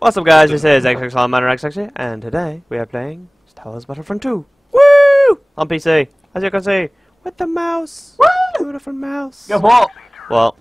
What's up guys, this is XX Manor XX and today we are playing Star Wars Battlefront 2. Woo! On PC, as you can see, with the mouse. Woo! Beautiful mouse. Yeah, what? Well,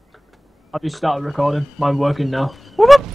I've just started recording. Mine working now. whoop, whoop.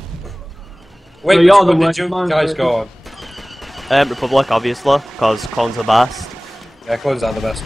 Wait, So which you're the one worst did you man guys go on? Um, Republic, obviously, because Con's the best. Yeah, clones are the best.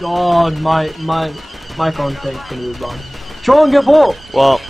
God, my my my content's gonna be banned. and get up! Well,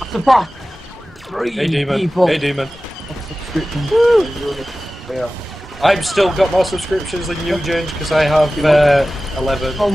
That's a pack. Three Hey, demon. people. Hey, demon. Subscription. I've still got more subscriptions than you, James, because I have uh, 11. Um,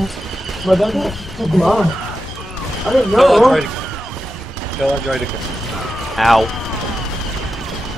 my dad, oh, come on. I don't Kill that know. Droideka. Kill that Droideka. ow.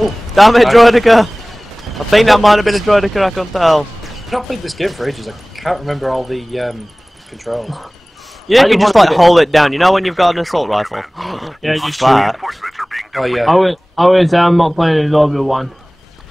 Oh, damn it, I- Droideka! I think that might have been a Droideka, I can't tell. I've not played this game for ages. I can't remember all the um, controls. You know, you can just just like hold it down. You know when you've got an assault rifle? Yeah, you oh, shoot. That. Oh, I yeah. would, I would say I'm not playing as Obi Wan.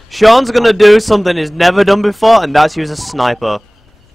Sean's gonna do something he's never done before, and that's use a sniper.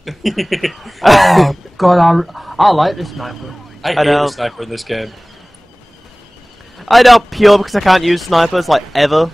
Oh God, I, I like this sniper. I hate I know. the sniper in this game. I don't pure because I can't use snipers like ever.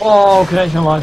Oh, connection lag.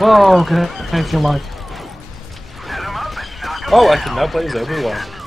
Oh, conne- connection lag. Oh, I can now play as Obi-Wan.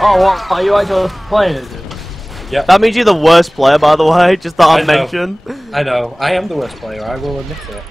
Oh, what? Are you actually playing as it? That means you're the worst player, by the way. Just that I I'd mention. I know. I am the worst player. I will admit it.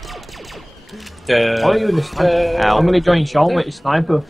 Duh, Why are you in the sniper? I'm gonna join Sean with his sniper.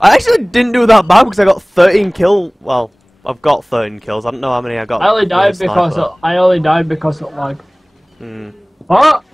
I actually didn't do that bad because I got 13 kill. Well, I've got 13 kills. I don't know how many I got. I only died because of, I only died because of lag. Hmm. What?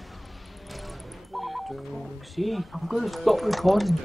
See, I'm gonna stop recording.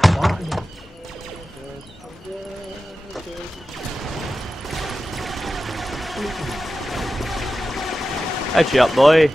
Why? Headshot, boy.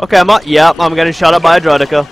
Okay, I'm at. Yep, I'm getting shot at by a Droideka.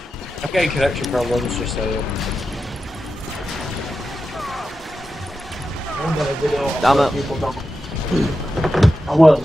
I'm getting connection problems, just saying. Damn it. I will.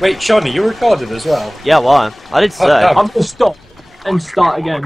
Wait, Shawnee, you recorded as well? Yeah, why? I did oh, say. Oh, damn. I'm gonna stop and start again.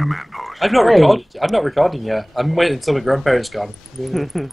I've not Hey. recorded. I'm not recording yet. I'm waiting until my grandparents gone.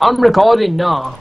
I'm recording now.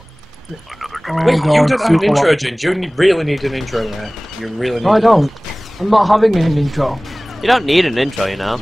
Oh, Wait, you God, don't have an intro, lag. Ginger. You really need an intro there. You really need. No, I don't. I'm not having an intro. You don't need an intro, you know.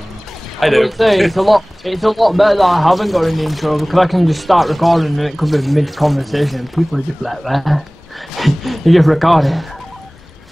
I I do. would say it's a lot. It's a lot better that I haven't got an intro because I can just start recording and it could be mid conversation. People are just like that. you just record it.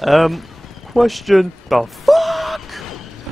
Um, question the fuck?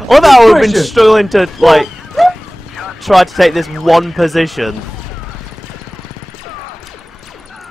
Or that I've been struggling to like try to take this one position.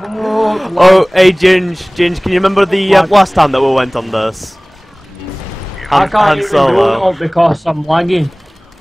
Oh, Oh, hey Ginge, Ginge, can you remember the uh, last time that we went on this? I can't Han even Solo. do it because I'm lagging.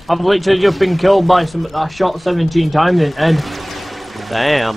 I've literally just been killed by some. I shot 17 times in end. Damn.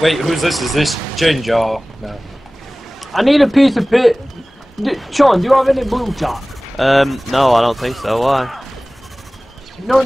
Wait, who's this? Is this Ginger? or- No. I need a piece of pit. D- Sean, do you have any blue chalk? Um, no, I don't think so. Why? You know,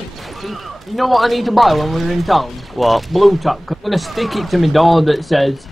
you know what I need to buy when we're in town? What? Blue chalk. I'm gonna stick it to my door that says,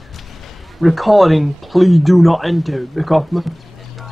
"Recording, please do not enter." Because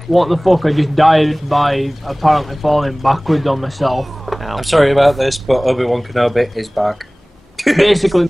what the fuck? I just died by apparently falling backwards on myself. Ow. I'm sorry about this, but Obi Wan Kenobi is back. Basically,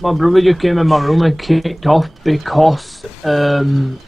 my brother just came in my room and kicked off because um,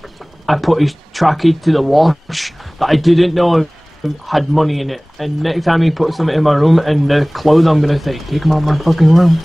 I put his trackie to the wash that I didn't know had money in it. And next time he puts something in my room and the clothes, I'm gonna say, take him out of my fucking room.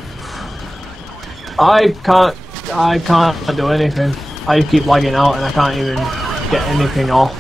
I can't, I can't do anything. I keep lagging out and I can't even get anything off.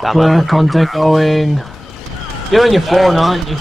Damn Where it. content going? You're on your phone, aren't you?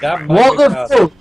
Damn What the Magic fuck?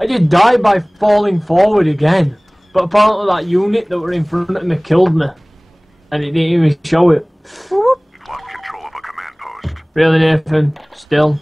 I just died by falling forward again. But apparently that unit that were in front of me killed me. And it didn't even show it. Really, Nathan? Still?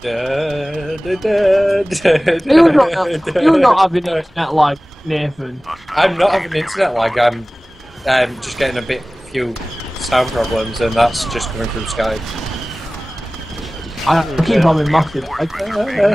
Da, da, da, da, You're da, not, da, you're not having da. internet like Nathan. I'm not having internet lag. I'm um, just getting a bit few sound problems, and that's just coming from Skype. I keep having massive. I,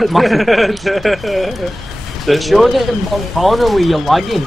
massive. Show it in one corner where you're lagging.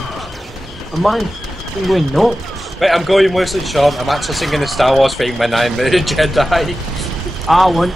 Am I fucking going nuts? Wait, I'm going worse than Sean. I'm actually singing a Star Wars theme when I'm a Jedi. I want.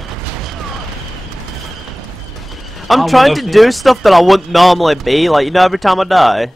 I'm I trying to it. do stuff that I wouldn't normally be. Like you know, every time I die.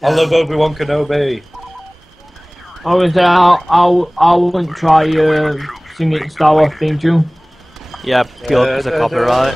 I love Obi Wan Kenobi. I was there. I, I, I wouldn't try uh, singing Star Wars theme tune. Yeah, pure because of Da, da, da. copyright.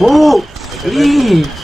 Whoa, sweet.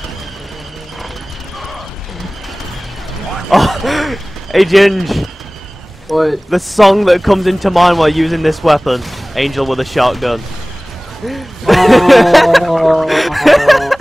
Oh, hey Ginge, Wait, the song that comes into mind while using this weapon, Angel with a shotgun. oh,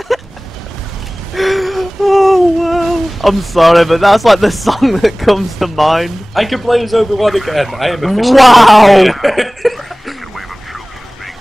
Oh wow. I'm sorry, but that's like the song that comes to mind. I can play as Obi Wan again. I am officially. Wow.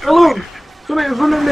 hello, come in front of me.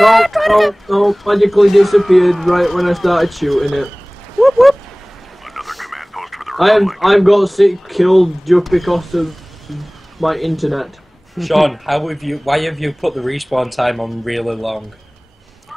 No, no, no, magically disappeared right when I started shooting it. Whoop whoop. I am, I've got sick killed just because of my internet. Sean, how have you? Why have you put the respawn time on really long?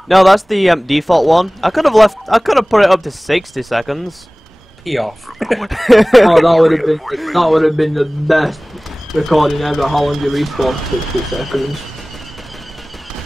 No, that's the um, default one. I could have left. I could have put it up to 60 seconds. Pee off. Oh, that would have been, that would have been the best recording ever. How long you respawn? 60 seconds.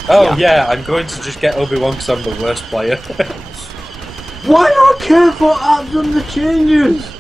Oh yeah. I'm going to just get Obi Wan because I'm the worst player. Why not care for apps and the changes?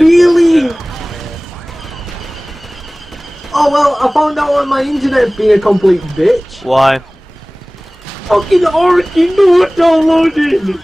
Really? Oh well, I found out on my internet being a complete bitch. Why? Fucking Origin not downloading.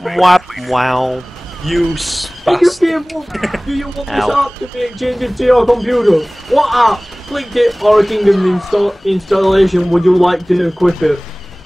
Wap wow. You Do you, spastic. do you want this app to make changes to your computer? What app? Click it or Kingdom install installation would you like to equip it?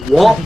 What?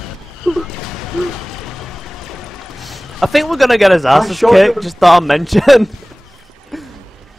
I think we're gonna get his I asses kicked. you- Just thought I'd mention.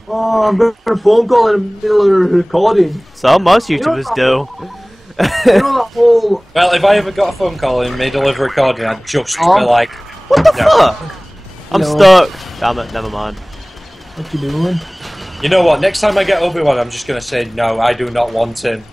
Oh, I'm getting a phone call in the middle of a recording. so most You know YouTubers do. You know that whole... Well, if I ever got a phone call in the middle of a recording, I'd just Oh. be like, What the No. fuck? I'm No. stuck. Damn it. Never mind. What you doing? you know what? Next time I get Obi Wan, I'm just gonna say no. I do not want him.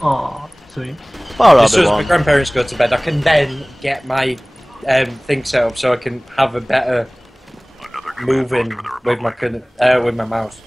Aw, sweet. Far As soon as my grandparents go to bed, I can then get my um, thing set up so I can have a better moving with my uh, with my mouse.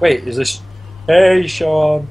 Wait, is this? Hey, Sean.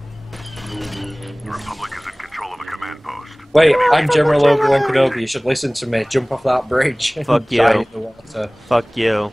The Republic is in control of a command post. Wait, I'm General Obi Wan Kenobi. You should listen to me. Jump off that bridge. and Fuck die you. in the water. Fuck you.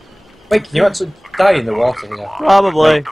Wait, can you actually die in the water here? Probably.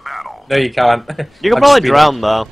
No, you can't. You I've can probably drown though.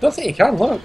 Don't think you can. Look.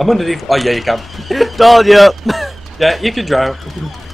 I'm underneath. Oh yeah, you can. Told you. Yeah, you can drown.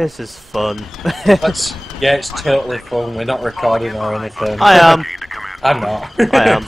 this is fun. That's yeah, it's totally fun. We're not recording or anything. I am. Gain to command I'm not. I am.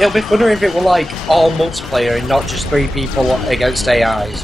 It'll be funner if it were like all multiplayer and not just three people against AIs.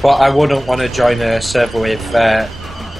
But I wouldn't want to join a server with uh,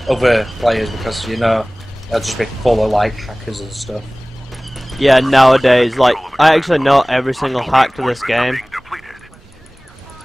other players because you know they'll just be full of like hackers and stuff. Yeah, nowadays, like, I actually know every single hack to this game.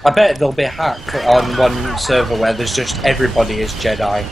I bet there'll be a hack on one server where there's just everybody is Jedi.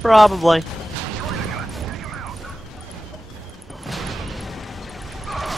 Probably.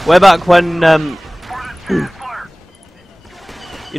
Way back when, um, you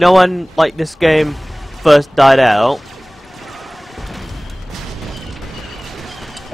know when, like, this game first died out?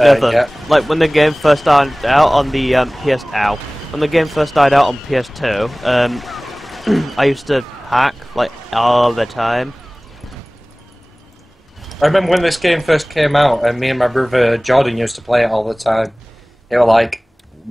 Uh, Nathan, yeah. Like, when the game first died out on the, um, PS... Ow. When the game first died out on PS2, um, I used to hack, like, all the time. I remember when this game first came out, and me and my brother Jordan used to play it all the time. It was like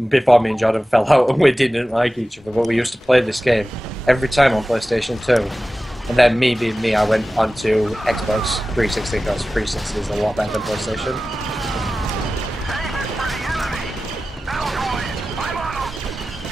before me and Jordan fell out, and we didn't like each other, but we used to play this game every time on PlayStation 2. And then me being me, I went onto Xbox 360 because 360 is a lot better than PlayStation.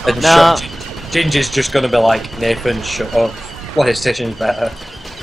And Nah. shut- Ginger's just gonna be like, Nathan, shut up. PlayStation's better.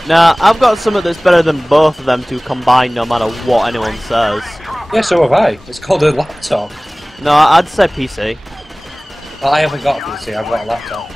Nah, I've got something that's better than both of them to combine no matter what anyone says. Yeah, so have I. It's called a laptop. No, I'd say PC. Well, I haven't got a PC, I've got a laptop.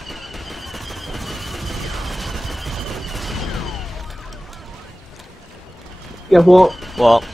Yeah, what? What?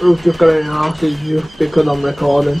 Roof just got in an arse is just because I'm recording.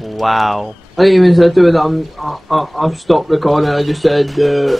Wow. I didn't even say to her that I'm, I, I, I've stopped recording, I just said, uh,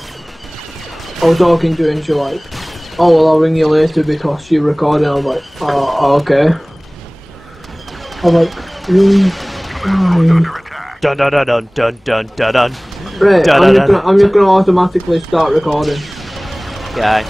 I was talking to her and she like, oh well I'll ring you later because you're recording. I was like, oh, okay. I'm like, really? Why? Dun dun dun dun dun dun dun dun. Right, Da, da, I'm da, just, gonna. I'm just gonna automatically start recording. Okay.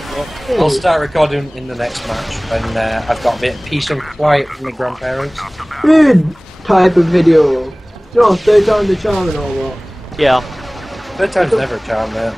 I'll start recording in the next match when uh, I've got a bit of peace and quiet from my grandparents. Good type of video. You know, stay down the charm and all that. Yeah. Third time's never a charm, mate.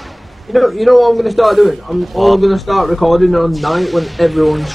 You know, you know what I'm gonna start doing? I'm all gonna start recording on night when everyone's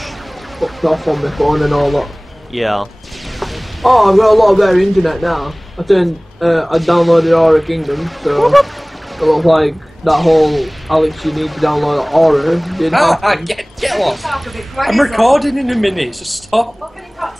fucked off on my phone and all that. Yeah. Oh, I've got a lot of better internet now. I turned, uh, I downloaded Aura Kingdom, so it looks like that whole Alex, you need to download Aura did Ah, ah, happen. get, get lost! I'm recording in a minute, so stop.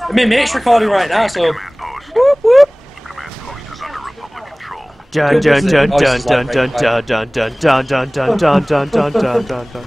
I mean, mate's recording right now, so Command post. Command post is under Republic control. Dun dun dun Oh, dun dun dun dun dun dun dun dun dun dun dun dun dun dun dun.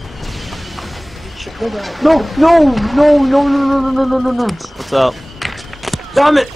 No, no, no, no, no, no, no, no, no, no. What's up? Damn it!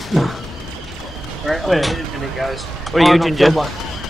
Right, Wait. wait a minute, guys. What are Oh, you, got Ginger?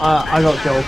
Uh, I got killed.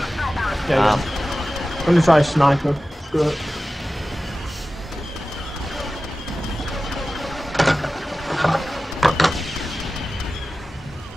Yeah, Ah. yeah. I'm gonna try sniper. Screw it.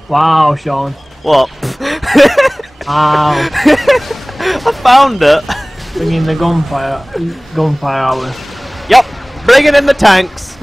Wow, Sean. What? Wow. I found it. Bringing the gunfire, gunfire hour. Yep. Bringing in the tanks.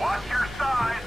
Watch your size.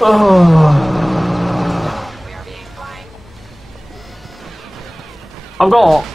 I've got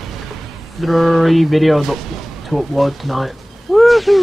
three videos up to upload tonight.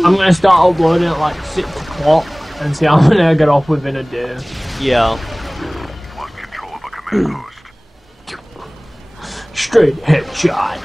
I'm gonna start uploading at like six o'clock and see how many I get off within a day. Yeah. Lost control of a command post. Straight headshot.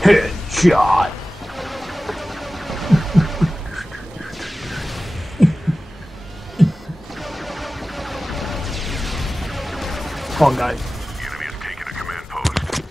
Headshot. Come on, guys. The enemy has taken a command post.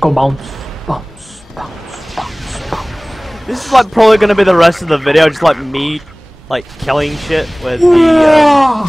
Go bounce. This is like probably gonna be the rest of the video, just like me, like killing shit with the. Uh,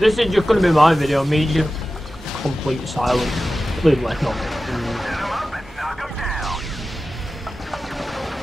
This is just gonna be my video, me just complete silence. Leave like nothing.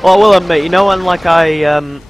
well, I will admit, you know when like I um.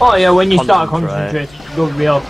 Oh yeah, when you start concentrating, you go real,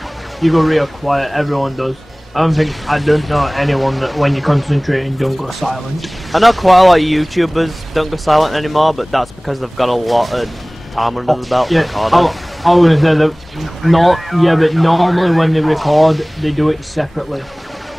you go real quiet. Everyone does. I don't think I don't know anyone that when you're concentrating don't go silent. I know quite a lot of YouTubers don't go silent anymore, but that's because they've got a lot of time under the belt Yeah, recording. I, I was gonna say that. Not yeah, but normally when they record, they do it separately.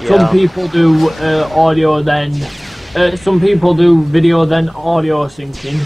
yeah. Some people do uh, audio then. Uh, some people do video then audio syncing,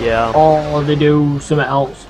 Yeah. or they do something else.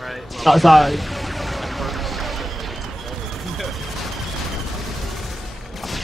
Right, That's how.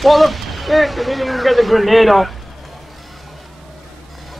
What the heck? I didn't even get the grenade off.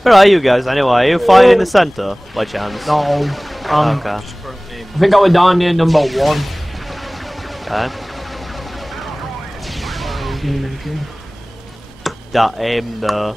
Where are you guys anyway? Are you fighting in the center by chance? No. Um, Okay. I think I was down near number one. Okay. That aim though.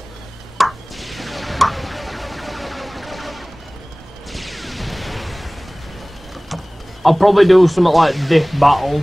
I'll probably do something like this battle,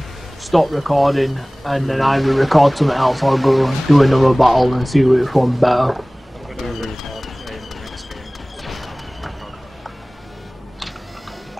stop recording, and then either record something else or go do another battle and see which one's better. I'm gonna record in the next game.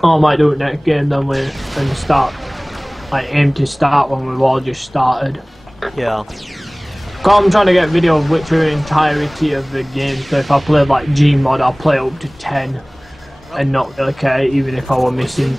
Or I might do it next game then we and start, like aim to start when we've all just started. Yeah. Cause I'm trying to get video of which are entirety of the game, so if I play like Gmod, I'll play up to 10 and not really care even if I were missing.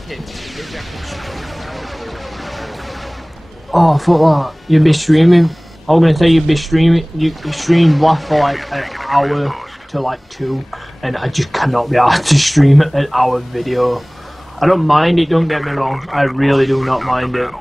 Oh, fuck that. You'd be streaming. I was gonna say you'd be streaming. You you stream Blast for like an hour to like two, and I just cannot be asked to stream an hour video. I don't mind it. Don't get me wrong. I really do not mind it.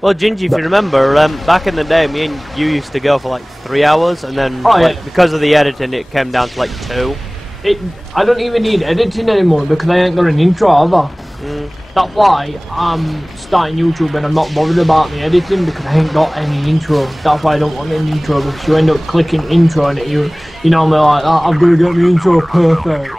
Well, Gingy, if you remember, um, back in the day, me and you used to go for like three hours, and then Oh, like, yeah. because of the editing, it came down to like two. it. I don't even need editing anymore because I ain't got an intro either. Mm. That's why I'm starting YouTube and I'm not bothered about the editing because I ain't got any intro. That's why I don't want an intro because you end up clicking intro and it, you you know me like oh, I'm gonna get the intro perfect.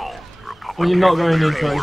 When you're not going intro.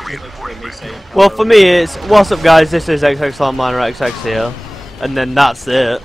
Well, for me, it's what's up, guys? This is XX Minor XX here, and then that's it.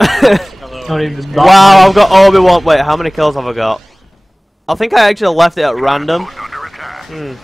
Not even that. wow, I've got Obi Wan. Wait, how many kills have I got? I think I actually left it at random. Under attack.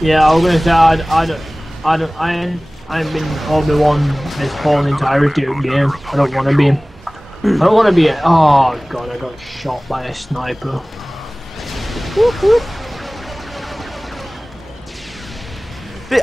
Yeah, I was gonna say I, I don't, I don't, I ain't, I ain't been Obi Wan this whole entirety of the game. I don't want to be. I don't want to be. A, oh god, I got shot by a sniper.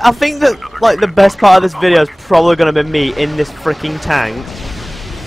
I think that like the best part of this video is probably gonna be me in this freaking tank.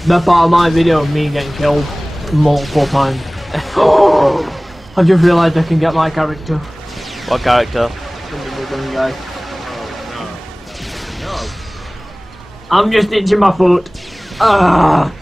That part of my video of me getting killed multiple times. oh, I just realised I can get my character. What character? The gun guy. Oh, I'm just itching my foot. Ah.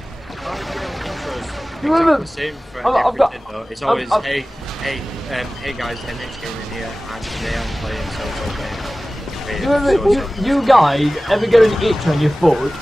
no. You remember- the same for I've- I've got- though. It's always, I've- hey, hey, um, hey guys, NH Gaming here, and today I'm playing so-so game. Wait, You, remember, so-so. you, you guys ever get an itch on your foot?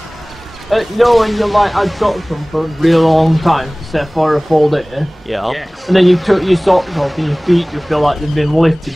Uh, you know you're like, I'd socks on for a real long time, say for a full day, Yeah. Yes. and then you took your socks off and your feet you feel like they've been lifted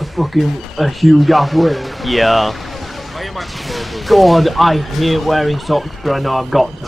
a fucking a huge. Yeah. Am I mobile? God, I hate wearing socks, but I know I've got to.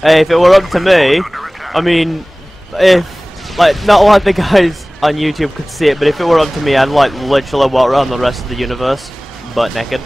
Hey, if it were up to me, I mean, if like not like the guys on YouTube could see it, but if it were up to me, I'd like literally walk around the rest of the universe butt naked.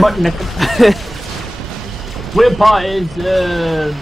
Butt naked. Weird part is, uh,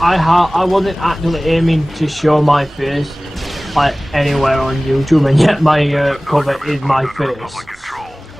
I ha I wasn't actually aiming to show my face like anywhere on YouTube, and yet my uh, cover is my face.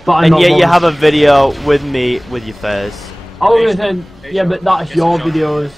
But I'm And not yet you have a video with me with your face. I was gonna yeah, but that's your videos.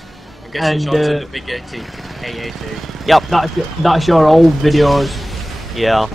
And, uh, the big 80, A80. Yep. That's your, that's your old videos. Yeah.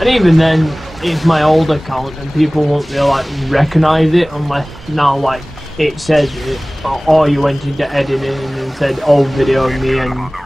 And even then, it's my old account, and people won't really like recognize it unless now like it says it, or, or you went into editing and said old video of me and On the run.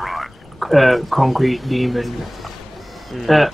Uh, Concrete Demon, uh,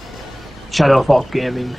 Shadow Fox Gaming's.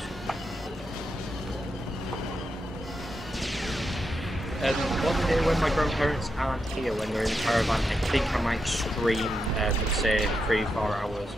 Um, one day when my grandparents aren't here, when they're in the caravan, I think I might stream, um, say, three, four hours.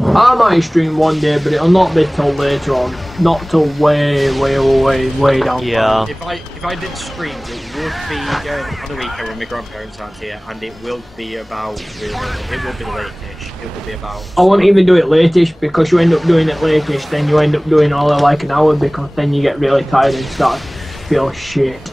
I might stream one day, but it'll not be till later on, not till way, way, way, way down. Yeah. If I if I did stream, it would be um, on a weekend when my grandparents aren't here, and it will be about it will be late-ish. It will be about. I won't even do it latish because you end up doing it latish, then you end up doing all of like an hour because then you get really tired and start to feel shit.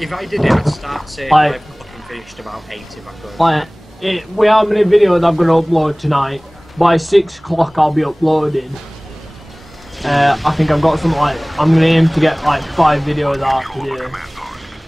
If I did it, I'd start saying I- I've fucking finished about eight if I could. Like, it, we how many videos I'm gonna upload tonight? By six o'clock, I'll be uploading. Uh, I think I've got something like I'm gonna aim to get like five videos out today.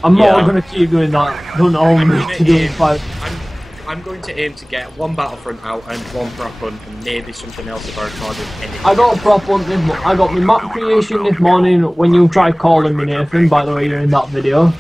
I'm Yeah. not gonna keep doing that. Don't I'm own me to doing five. I'm, I'm going to aim to get one Battlefront out and one Prop Hunt and maybe something else if I recorded anything. I got a prop one this I got my map creation this morning when you tried calling me Nathan. By the way, you're in that video.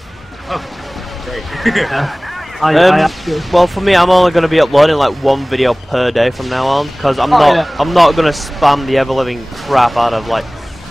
Oh, great. I, Um, I Well, for me, I'm only going to be uploading like one video per day from now on because I'm Oh, not yeah. I'm not going to spam the ever living crap out of like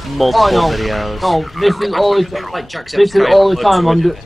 multiple oh no, videos. no, this is all. It's, like Jackson This is all the time I'm doing.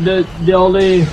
The the only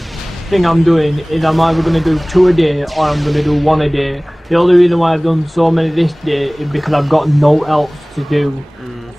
thing I'm doing is I'm either gonna do two a day or I'm gonna do one a day. The only reason why I've done so many this day is because I've got no else to do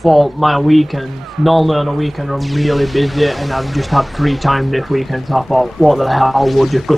for my weekend. Normally on a weekend I'm really busy and I've just had free time this weekend so I thought what the hell we'll just go,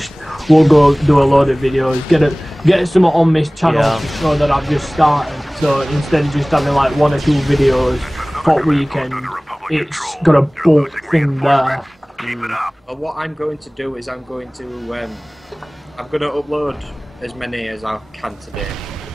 we'll go do a load of videos, get it get some on this channel Yeah. to show that I've just started. So instead of just having like one or two videos for weekend, it's got a bulk thing there. Uh, what I'm going to do is I'm going to um, I'm going to upload as many as I can today,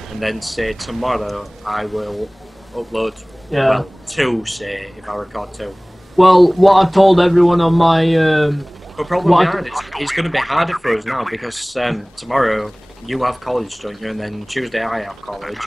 and then say tomorrow I will upload Yeah. well two say if I record two. Well, what I've told everyone on my um, But problem What? behind it's, it's going to be harder for us now because um, tomorrow you have college, don't you? And then Tuesday I have college.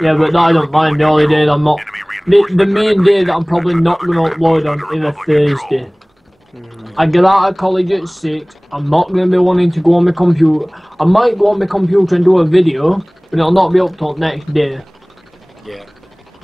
Yeah, but I don't mind the only day that I'm not. The, the main day that I'm probably not going to upload on is a Thursday. I get out of college at six. I'm not gonna be wanting to go on my computer. I might go on my computer and do a video, but it'll not be up till next day.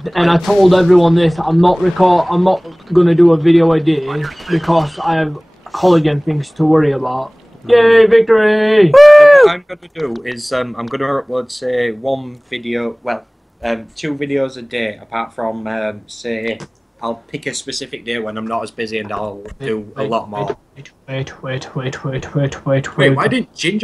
Yeah. And I told everyone this. I'm not record. I'm not gonna do a video a day because I have college and things to worry about. Yay, victory! What I'm gonna do is um, I'm gonna upload say one video, well, um, two videos a day. Apart from um, say, I'll pick a specific day when I'm not as busy and I'll do a lot more. Wait, wait, wait, wait, wait, wait, wait, Wait, why didn't Ginge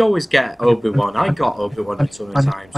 always get Obi Wan? I got Obi Wan a ton of times.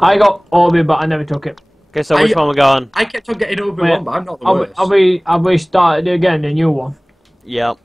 I got Obi, but I never took it. Okay, so which I- one we going? I kept on getting Obi Wait, Wan, but I'm not the Have we, worst. have we, have we started again, the new one? Yep.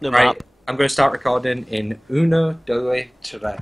The Right, map. I'm going to start recording in uno, due, tre.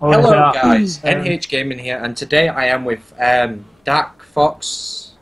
Or is Hello, that- guys. Um, NH Gaming here, and today I am with um, Dark Fox.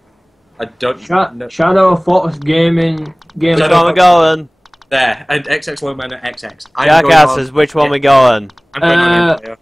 I don't Sha- know. Shadow Fox Gaming. Game. Which Shadow one we Fox. going? There, and XX Lumen and XX. I'm going on- Jackasses, which one yeah. we going? I'm going Uh, on Empire.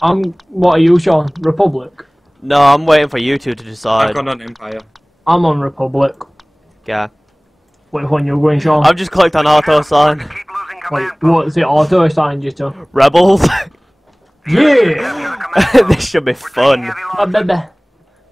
I'm. What are you, Sean? Republic. No, I'm waiting for you two to decide. I've gone on Empire. I'm on Republic. Okay. Which one you're going, Sean? I've just clicked on auto sign. Wait, what's it auto assigned you to? Rebels. Yeah! this should be fun. My baby.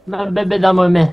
My baby done with me.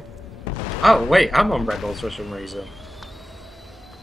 Oh, wait, I'm on Rebels for some reason.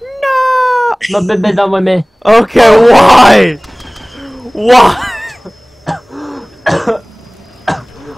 No. My baby done with me. Okay, why? Why?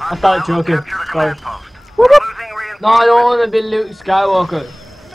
I started joking. Capture the Sorry. command post. We're losing reinforcements. No, I don't want to be Luke Skywalker.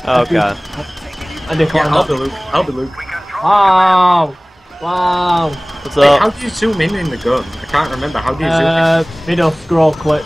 Oh Okay. I Yeah, decline I'll that. be Luke. I'll be Luke. Wow. Wow. What's Wait, how do you zoom in in the gun? I can't remember. How do you zoom Uh, middle scroll click.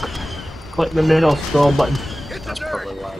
Click the middle scroll button. That's probably why.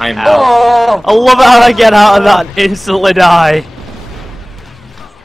I am Ow. not. Oh! I love how I get out of that and instantly die.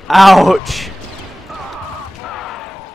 Ouch.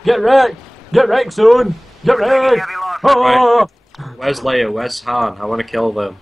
Get wrecked! Get wrecked soon! Get wrecked! heavy loss. Oh! Where's Leia? Where's Han? I want to kill them.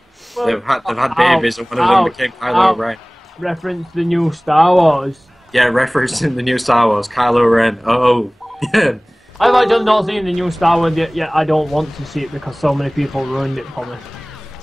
They've had they've had Ow. babies, and one of them became Kylo Ow. Ren. Reference the new Star Wars. Yeah, referencing the new Star Wars, Kylo Ren. Oh, yeah. I've actually not seen the new Star Wars yet, yet I don't want to see it because so many people ruined it for me.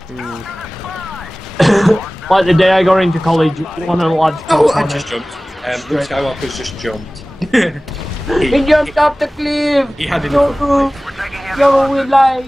like the day I got into college, one of the lads Oh, I just it. jumped. Um, Luke Skywalker's just jumped. He he, jumped off the cliff! he had No, enough. no, We're taking heavy go loss. with life!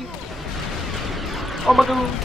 Oh my god!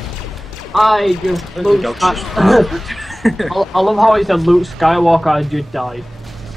I just Luke I, I love how it said Luke Skywalker just died.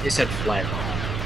he said fled.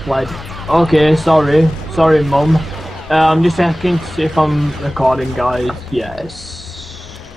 Fled. Okay, sorry. Sorry, Mum. Uh, I'm just checking to see if I'm recording, guys. Yes.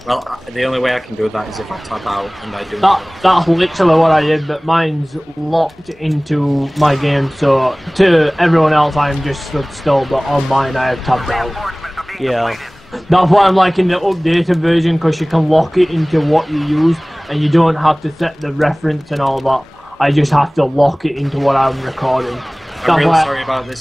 Well, uh, the only way I can do that is if I tab out and I do. That that's literally what I did, but mine's locked into my game, so to everyone else I'm just stood still, but on mine I have tabbed out. Reinforcements are being Yeah. That's why I'm liking the updated version, because you can lock it into what you use, and you don't have to set the reference and all that. I just have to lock it into what I'm recording. I'm That's really sorry about this,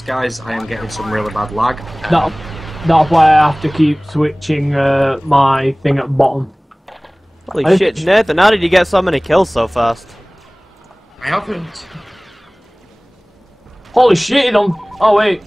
guys. I am getting some really bad lag. that, that's why I have to keep switching uh, my thing at bottom. Holy I- shit, Nathan, how did you get so many kills so fast? I haven't. Holy shit, it don't... Oh, wait.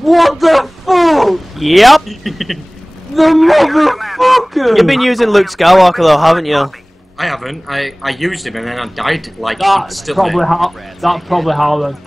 What the fuck? Yep. The motherfucker! You've been using Luke Skywalker though, haven't you? I haven't. I, I used him and then I died like That's instantly. probably how. That's probably how then.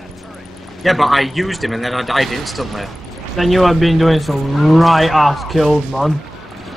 Yeah, but I used him and then I died instantly. Then you have been doing some right ass kills, man.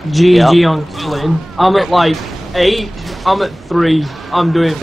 GG Yep. on killing. I'm at like eight. I'm at three. I'm doing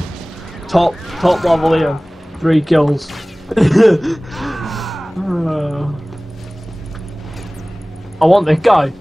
top top level here. Three kills. Uh, I want this guy.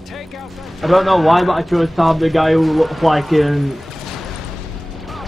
I don't know why, but I chose to have the guy who looks like um,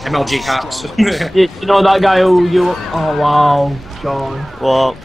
MLG caps. you, you know that guy who you. Oh wow, Sean, Well,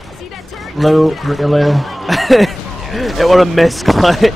Luke, really. it was a misclick.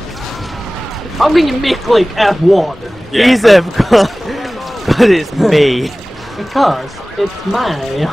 How can you misclick F1? Yeah. Easy, but it's me. Because it's me.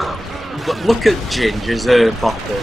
Look- Look at Ginge as a bottle.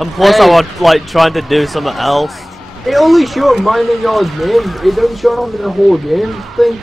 And plus I was like trying to do something else. It only showed mine and yours name. It doesn't show them in the whole game thing.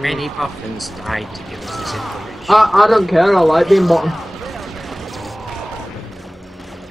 Many puffins died to give us this information. I, I don't care. I like being bottom.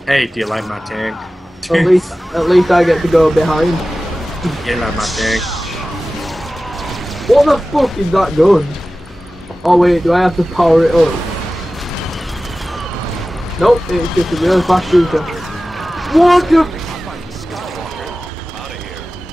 Hey, do you like my tank? At least, at least I get to go behind. you like my tank? What the fuck is that gun? Oh wait, do I have to power it up? Nope, it's just a real fast shooter. What the?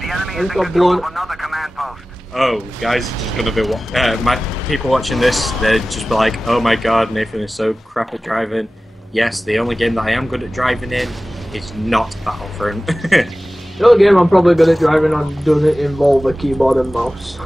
The I just got blown- of another command post. Oh, guys, it's just gonna be wa- uh, my people watching this. They're just be like, "Oh my God, Nathan is so crap at driving." Yes, the only game that I am good at driving in is not Battlefront. The other game I'm probably good at driving on doesn't involve a keyboard and mouse.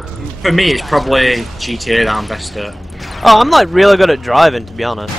For me, it's probably GTA that I'm best at. Oh, I'm like really good at driving, to be honest.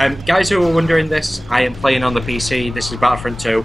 Um, guys who are wondering this, I am playing on the PC. This is Battlefront 2.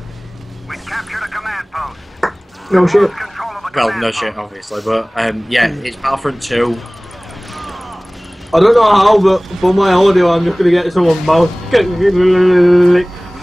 We've captured a command post. No shit. Control of the Well, no shit, obviously, but um, yeah, it's Battlefront 2. I don't know how, but for my audio, I'm just gonna get someone mouse.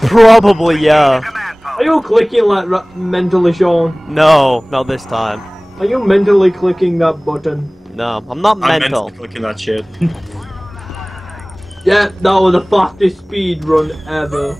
Probably, yeah. Are you clicking like mentally, Sean? No, not this time. Are you mentally clicking that button? No, I'm not I'm mental. mentally clicking that shit. Yeah, that was the fastest speed run ever.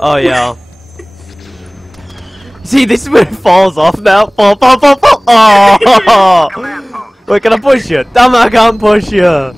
Oh yeah. See, this is where it falls off now. Fall, fall, fall, fall. Oh! Command post. Wait, can I push you? Damn I can't push you.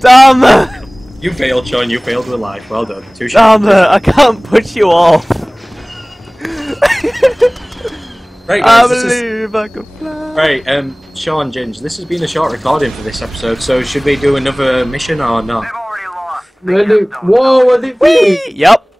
Damn you failed, Sean. You failed with life. Well done. Two Damn shots. it! I can't push you off. Right, I guys. This is, believe I could fly. right, um, Sean, Ginge, this has been a short recording for this episode. So should we do another mission or not? They've already lost. They Ready? don't Whoa, was it Whee! me? Yep.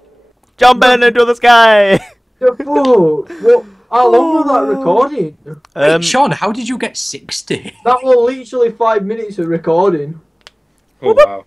Jumping into the sky. The fool. What? How long was that recording? Um, Sean, how did you get 60? That was literally five minutes of recording. Oh, wow.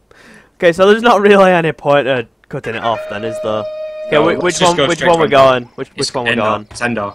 okay, so there's not really any point of cutting it off, then, is there? Okay, No, whi- let's which just one? go Which straight one we're from- going? Which which one we're Endor. going? It's Endor.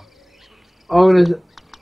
I'm gonna.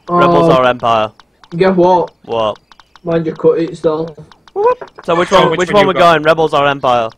Oh, Rebels or Empire? Guess what? What? Mind you, cut itself. So which So one? which which one one you we're got? going? Rebels or Empire?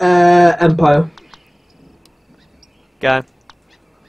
Uh, Empire. Okay.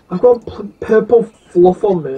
I've got p- purple fluff on me.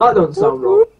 That don't sound wrong.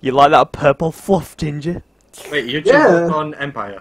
You like that purple fluff, Ginger? Wait, you two Yeah. on Empire.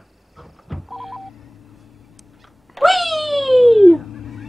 Whee!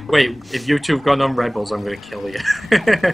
Wait, if you two have gone on Rebels, I'm gonna kill you.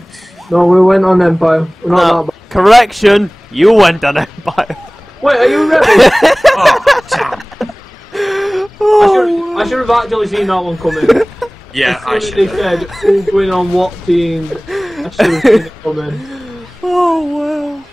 No, we went on Empire. We're not No. that Correction. You went on Empire. bad. Wait, are you rebel? oh, damn. I should, I should have actually seen that one coming. Yeah, I as soon as should. they said who's going on what team, I should have seen it coming. Oh wow.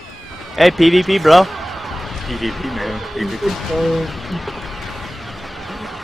Hey PvP, bro. PvP, man. PvP.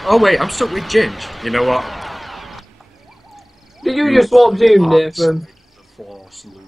Oh, wait, I'm stuck with Ginge. You know what? Did you just swap team, Nathan? Force loop.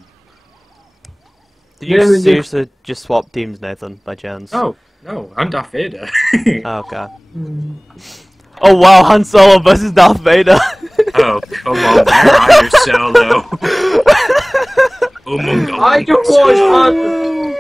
Did you Yeah, we did. seriously just swap teams, Nathan, by chance? Oh, no, I'm Darth Vader. Oh, okay. Hmm. Oh wow, Han Solo versus Darth Vader. oh, come on, where are you, Solo? Umunga. I just watched Han,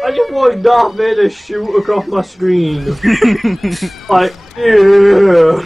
I just watched Darth Vader shoot across my screen. like, yeah.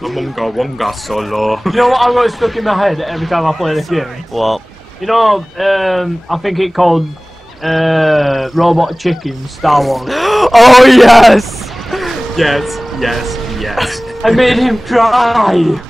Umunga Wonga Solo. You know what I've got stuck in my head every time I play this game? well, You know, um, I think it called uh, Robot Chicken Star Wars. oh yes. Yes, yes, yes. I made him cry.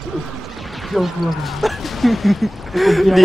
The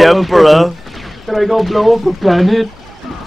Emperor. Can I go blow up a planet?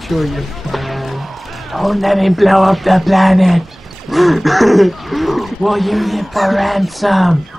Sure you can. Don't let me blow up the planet. Will you live for ransom?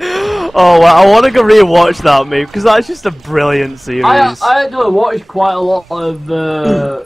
Oh, well, I want to go re-watch that move because that's just a brilliant series. I, I actually watched quite a lot of uh,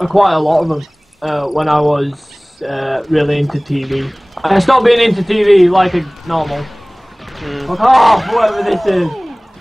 uh, quite a lot of them uh, when I was uh, really into TV. I stopped being into TV like a normal. Hmm. Fuck off, ah, whatever this is.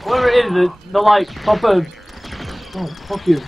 Whatever it is, they're, they're like proper. Oh, fuck you.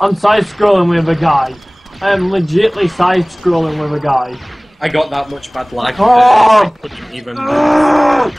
I'm side scrolling with a guy. I am legitly side scrolling with a guy. I got that much bad lag. Oh! I couldn't even. Ah!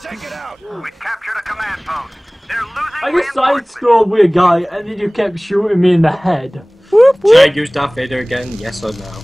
Take it out. We've captured a command post. They're losing I just side reinforcements. scrolled with a guy and then you kept shooting me in the head. Whoop, whoop. Should I use Darth Vader again? Yes or no?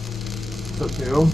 It's you.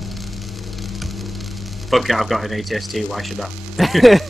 Fuck it, I've got an ATST, why should I?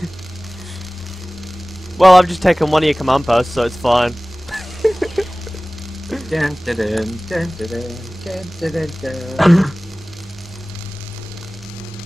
well, I've just taken one of your command posts, so it's fine.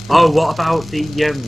oh, what about the um,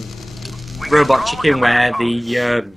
robot chicken where the... Um,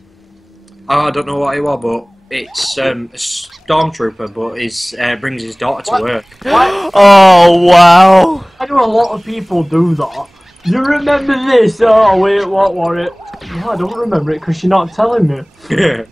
oh, I don't know what it was, but it's um, a stormtrooper, but he uh, brings his daughter to What? work. Why, Oh wow! I know a lot of people do that. You remember this? Oh wait, what was it? No, I don't remember it because you're not telling me.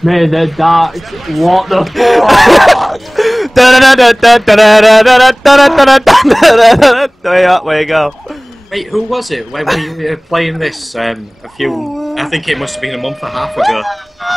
May the dark. What the fuck? Yeah, where you go? Wait, who was it? When we were playing this um, a few, I think it must have been a month and a half ago,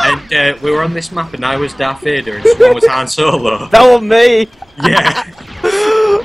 and uh, we were on this map, and I was Darth Vader, and someone was Han Solo. That was me. Yeah,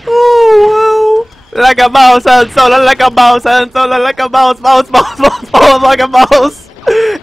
Oh wow! Like a mouse and solo, like a mouse and solo, like a mouse, mouse, mouse, mouse, mouse, like a mouse.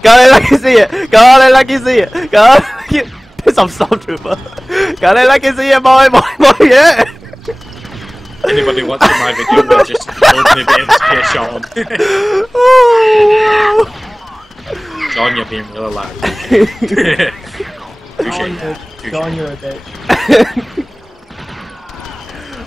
Got it like you see it. Got it like you see it. Got it like you. Piss off, stormtrooper. Got it like you see it, boy, boy, boy, yeah. Anybody watching my video will just totally be able to hear Sean. Oh. Sean, you're being really loud. Touche. Sean, you're- Sean, you're a bitch.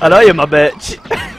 I know you're my bitch.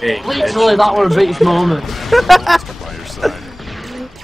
Hey, bitch. Literally, that were a bitch moment. By your side.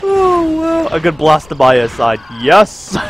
Oh wow! A good blaster by your side. Yes.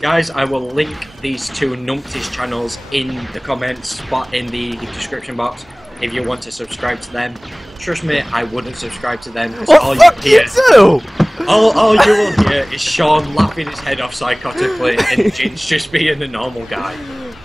Guys, I will link these two numpties channels in the comments spot in the description box if you want to subscribe to them. Trust me, I wouldn't subscribe to them. 'cause all Oh you fuck you hear, too! all, all you will hear is Sean laughing his head off psychotically and Jinx just being a normal guy.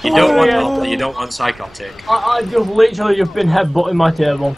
You don't Oh, want yeah. normal, you don't want psychotic. I, I just literally just been headbutting my table.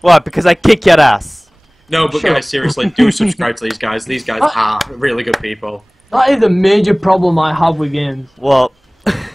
Why? Because I kick your ass. No, but Sure. guys, seriously, do subscribe to these guys. These guys are really good people. That is a major problem I have with games. Well,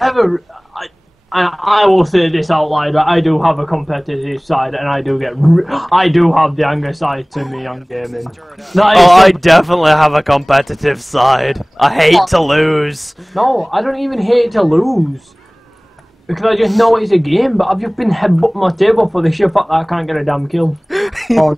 Ever, I, I, I will say this out loud. I do have a competitive side, and I do get, I do have the anger side to me on gaming. That oh, I definitely have a competitive side. I hate to lose. no, I don't even hate to lose. Because I just know it's a game, but I've just been headbutting my table for the sheer fact that I can't get a damn kill. or oh,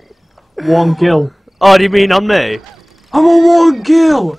one kill. Oh, do you mean on me? I'm on one kill!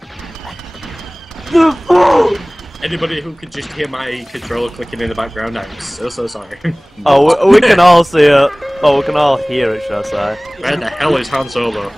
The fuck? Anybody who could just hear my controller clicking in the background, I'm so so sorry. Oh, we, we can all see it. Oh, we can all hear it, should I say? Where the hell is Han Solo?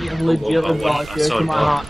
You've legit Oh, got oh, oh, that's here so to my dumb. heart.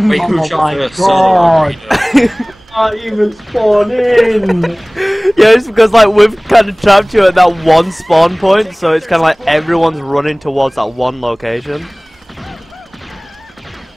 Wait, who Oh shot my? God. Solo? Can't even spawn in! Yeah, it's because like we've kind of trapped you at that one spawn point, so it's kind of like everyone's running towards that one location.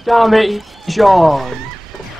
Damn it, Sean!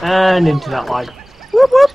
And into that lag. Whoop whoop.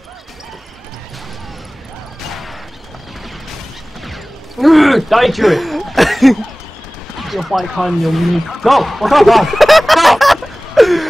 Ugh, Die to it! You're like on your knee. No! Oh, Look out, man!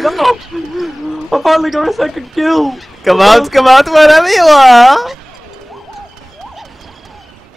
No! No! I finally got a second kill! Come out, come out, wherever you are.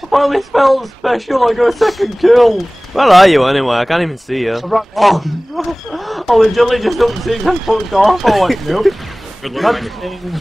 I finally felt special, I got a second kill! Where are you anyway? I can't even see you. I ran oh. I legitimately just up six and fucked off. I went, nope. Good luck, That's man. thing.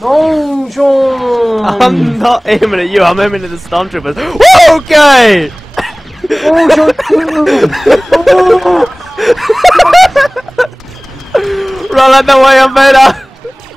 No, Sean! I'm not aiming at you. I'm aiming at the stormtroopers. Okay. Oh, Sean! oh! Run out the way, I'm better.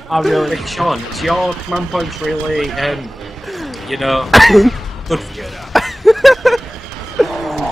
I really. Wait, Sean, is your command points really, um, you know, good for you?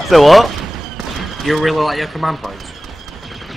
So what? You really like your command points?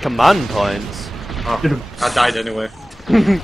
Command points. Oh, I died anyway.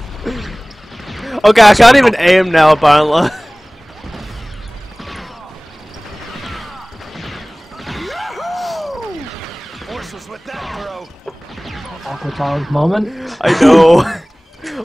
Okay, I can't even aim now. Apparently. Horses with that throw. Awkward silence moment. I know.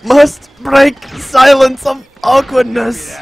Must break silence of awkwardness.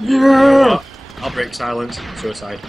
Yeah! I'll break silence. Suicide.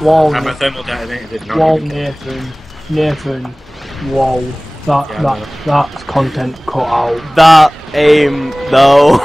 Whoa, And my thermal detonator did not whoa. Nathan. Nathan. Whoa. That, Yeah, that, that's content cut out. That aim, though.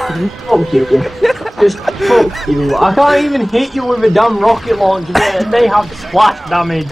Fuck you. Just fuck you. I can't even hit you with a damn rocket launcher and they have splash damage.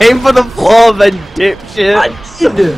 aim for the floor, then dipshit. I did.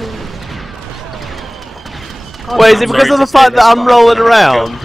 Wait, is it because of the fact that I'm rolling I'm around?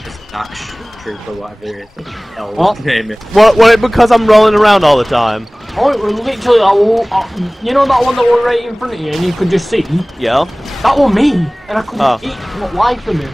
Going with Dash Trooper, whatever the hell What? name it. What? What? Because I'm rolling around all the time. Oh, it was literally, that wa- uh, you know that one that was right in front of you and you could just see? Yeah. That was me, and I couldn't Oh. eat what life for me.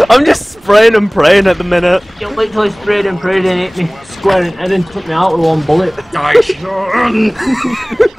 I'm just spraying and praying at the minute. You literally sprayed and prayed and hit me square and the head and took me out with one bullet. Die,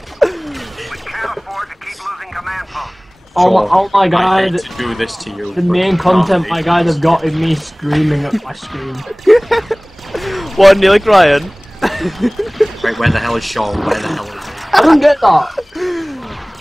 posts. All my, Sean, all oh my I guys, hate to do this to you. the main content my hate guys have got is me screaming at my screen. What, nearly crying? Right, where the hell is Sean? Where the hell is he? I don't get that.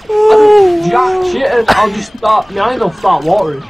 Oh. Jack shit, and I'll just start, my eyes will start watering.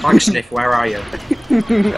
Flag Sniff, where are you?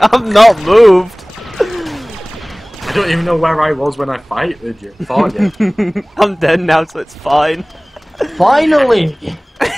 I'm not moved. I don't even know where I was when I fighted you. Fought you. I'm dead now, so it's fine. Finally!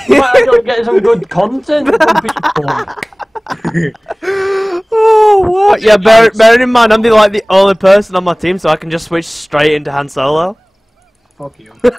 Why I don't get some good content from people? Oh, what? Yeah, bear, bearing in mind, I'm the like the only person on my team, so I can just switch straight into Han Solo. Fuck you.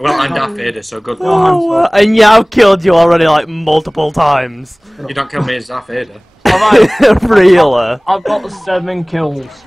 Well, I'm Darth Vader, so good luck. Oh, what? and yeah, I've killed you already like multiple times. You don't kill me as Darth Vader. Alright, Realer. I've got seven kills.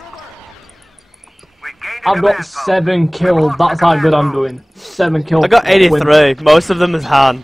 We gained a I've got seven kills. That's how good I'm doing. Seven kills. I got 83. Most of them is Han.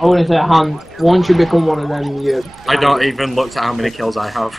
I want to say, Han, once you become one of them, you I don't even looked at how many kills I have.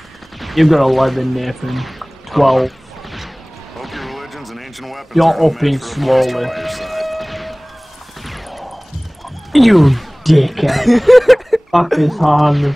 you've got 11, Nathan. 12. Hope your religions and ancient weapons You're are upping made for a force slowly. by your. You dickhead. Fuck this Han.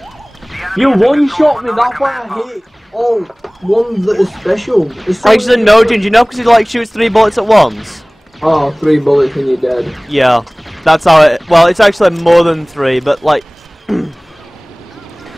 You one shot me, that's why I hate Oh, all ones that are special. It's so Actually, no, Ginger, you know, because he like shoots three bullets at once. Oh, three bullets and you're dead. Yeah, that's how it. Well, it's actually more than three, but like, I'm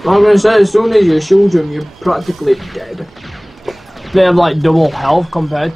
gonna say, as soon as you shoot them, you're practically dead. They have like double health compared.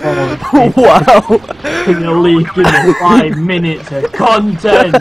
oh, wow. can you leave? Give me five minutes of content.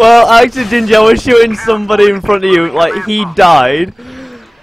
Well, actually, Ginger, I was shooting somebody in front of you. Like, he died.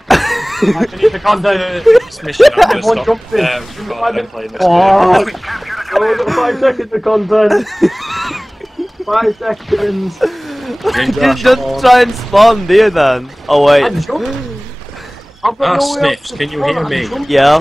I need the content. This mission, I'm gonna stop jump in. recording playing this Oh, game. oh, five seconds of content. five seconds. Ginger, Just, Sean. just try and spawn there then. Oh wait. jumped. I've got Ah, no way Sniffs, can you hear me? jumped Yeah.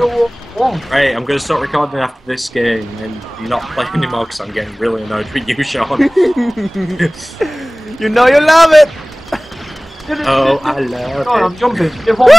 So. Right, I'm gonna start recording after this game, and you're not playing anymore because I'm getting really annoyed with you, Sean. You know you love it. oh, I love Go on, I'm jumping. There's one. The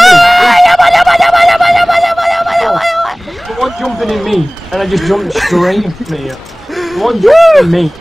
one jumping in me, and I just jumped straight into me. The one jumping in me.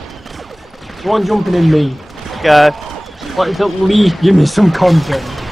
The one jumping in me. Okay. Let's at least give me some content.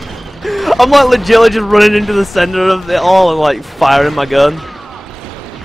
I'm like legitimately just running into the center of it all and like firing my gun.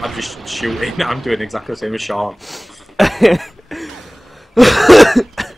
I'm just shooting. I'm doing exactly the same as Sean.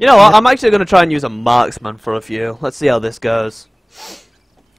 You know what? I'm actually gonna try and use a marksman for a few. Let's see how this goes.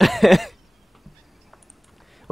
well,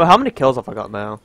how many kills have I got now?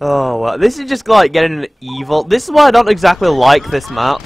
oh, well, this is just like getting an evil. This is why I don't exactly like this map.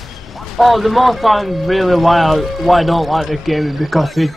Oh, the most time really why I why I don't like this game is because it,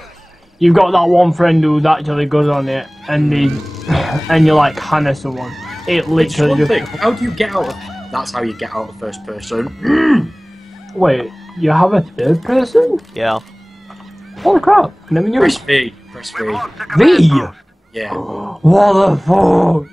you've got that one friend who's actually good on it, and they, and you're like Hannah someone. It It's literally one just thing. How do you get out of... That's how you get out of first person. wait. You have a third person? Yeah. Holy crap! Never knew. Press V. Press V. Lost a command V. Yeah. What the fuck?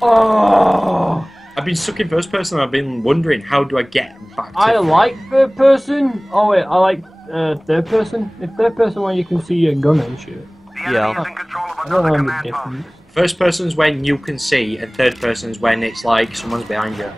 Oh, I've been stuck in first person and I've been wondering how do I get back to... I like third person. Oh wait, I like uh, third person. It's third person where you can see your gun and shit. Yeah. is in control of I don't know the difference. First person's when you can see, and third person's when it's like someone's behind you.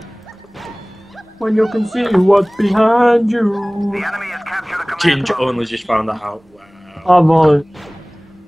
When you can see what's behind The you. enemy has captured a command Ginger only just found that out. Wow. Oh well,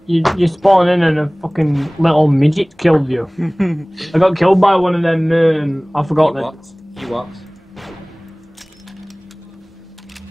you you spawn in and a fucking little midget killed you. I got killed by one of them. Um, I forgot that. What? You?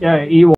Yeah, he